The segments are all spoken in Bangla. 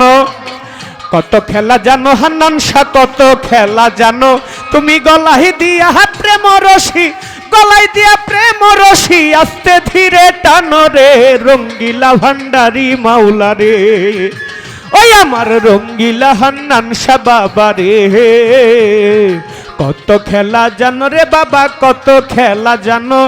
জানো? কত খেলা জানো, হান্নান শাহ কত খেলা জানো? তুমি গলাই দিয়া প্রেম রশি গলাই দিয়া প্রেম রশি আস্তে ধীরে টানো রে রঙ্গিলা ভান্ডারি মাওলা রে। ওই আমার রঙ্গিলা হান্নান শাহ বাবা রে। কত খেলা জানো রে বাবা, কত খেলা জানো?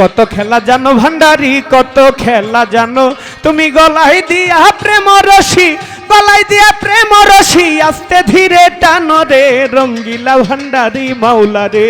কত খেলা জানো ভান্ডারি, কত খেলা জানো? তুমি গলাই দিয়া প্রেম রসি, গলাই দিয়া প্রেম রসি, আস্তে ধীরে টানো রে রঙ্গিলা ভান্ডারি মাওলা রে।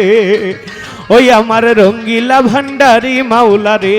ওই আমার রঙ্গিলা ভান্ডারি মাওলা রে।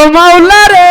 ও মাওলা রে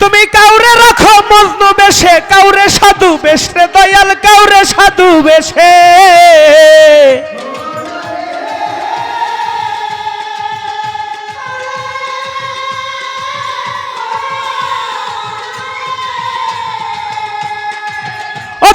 তুমি কাউরে রাখো মজনু বেশে, কাউরে সাধু বেশে, দয়াল কাউরে সাধু বেশে।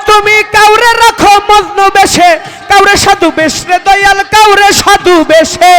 তুমি কাউরে রাখো মজনু বেশে, কাউরে সাধু বেশে দয়াল কাউরে সাধু বেশে।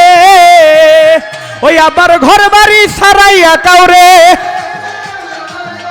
ওই আবার ঘর বাড়ি সারাইয়া কাউরে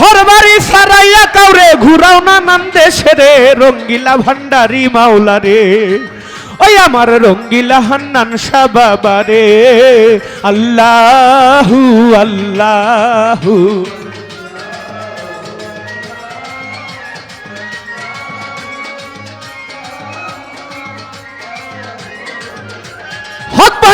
ঘর বাড়ি সারাইয়া কাউরে, ঘুরাও না নাম দেশে রে, রঙ্গিলা ভান্ডারি মাওলা রে। ওই আমার রঙ্গিলা হান্নান শাহ বাবা রে। আল্লাহু আল্লাহু।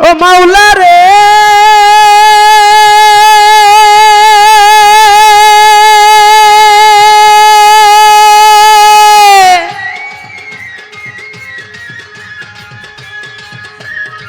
ও মাওলা রে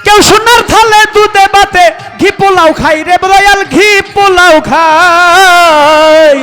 কেউ সোনার থালে দুধে বাতে ঘি পোলাও খাই রে রয়াল ঘি পোলাও খাই।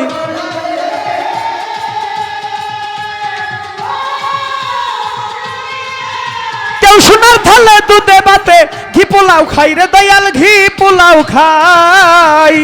কেউ সোনার দুধে বাতে, ঘি পোলাও খাই রে দয়াল, ঘি পোলাও খাই।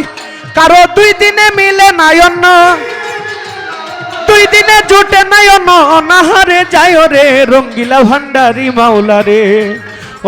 কারও দুই দিনে মিলে নাই অন্য দুই দিনে জুটে নাই অন্য অনাহারে যায় রে রঙ্গিলা ভান্ডারি মাওলা রে।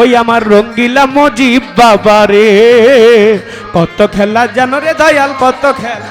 ওই আমার রঙ্গিলা মজিব বাবা রে। কত খেলা জানো রে দয়াল, কত খেলা।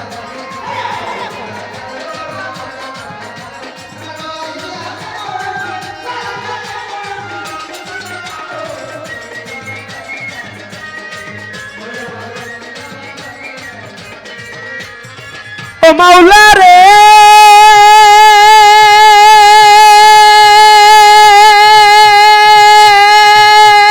ও মাওলা রে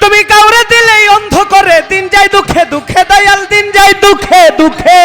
তুমি কাউরে দিলেই অন্ধ করে, দিন যাই দুঃখে দুঃখে দয়াল, দিন যাই দুঃখে দুঃখে।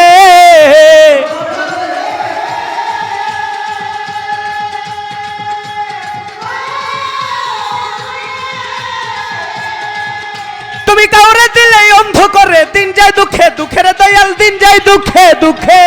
করে, দিন যায় দুঃখে, দুঃখের দয়াল দিন যায় দুঃখে দুঃখে।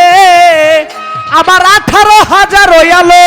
আমার আঠারো হাজার আলো,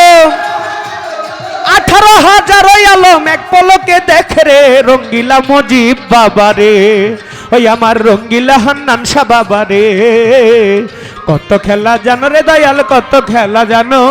আঠারো হাজার আলম এক পলকে দেখে রে, রঙ্গিলা মজিব বাবা রে। ওই আমার রঙ্গিলা হান্নান শাহ বাবা রে। কত খেলা জানো রে দয়াল, কত খেলা জানো।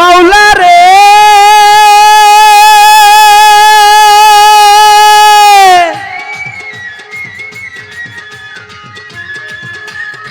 মাওলা রে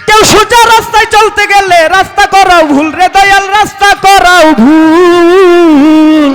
কেউ সুজার রাস্তায় চলতে গেলে রাস্তা করাও ভুল রে দয়াল, রাস্তা করাও ভুল।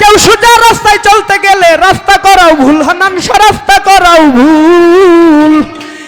কেউ সোজা রাস্তায় চলতে গেলে রাস্তা করাও ভুল রাস্তা করাও ভুল।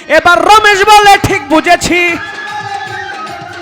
এবার রমেশ বলে, ঠিক বুঝেছি।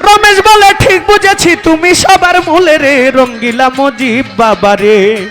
রমেশ বলে, ঠিক বুঝেছি, তুমি সবার মূলে রে, রঙ্গিলা মজিব বাবা রে।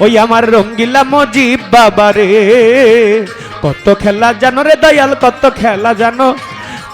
ওই আমার রঙ্গিলা মজিব বাবা রে। কত খেলা জানো রে দয়াল, কত খেলা জানো।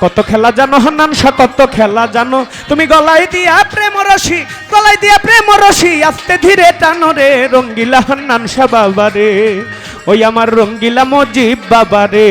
কত খেলা জানো হান্নানসা কত খেলা জানো। তুমি গলায় দিয়া প্রেম রসি, গলায় দিয়া প্রেম রসি, আস্তে ধীরে টানো রে, রঙ্গিলা হান্নানসা বাবা রে। ওই আমার রঙ্গিলা মজিব বাবা রে,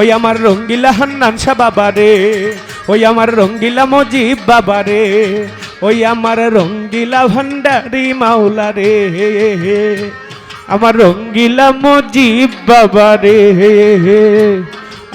ওই আমার রঙ্গিলা হান্নানসা বাবা রে, ওই আমার রঙ্গিলা মজিব বাবা রে, ওই আমার রঙ্গিলা ভান্ডারি মাওলা রে, আমার রঙ্গিলা মজিব বাবা রে,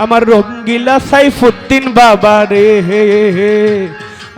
আমার রঙ্গিলা সাইফুদ্দিন বাবা রে,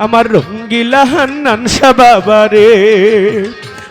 আমার রঙ্গিলা হান্নান শাহ বাবা রে।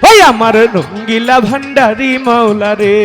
ওই আমার রঙ্গিলা ভান্ডারি মাওলা রে।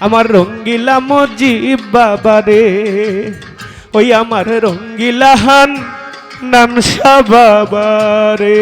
আমার রঙ্গিলা মজিব বাবা রে। ওই আমার রঙ্গিলা হান নানসা বাবা রে।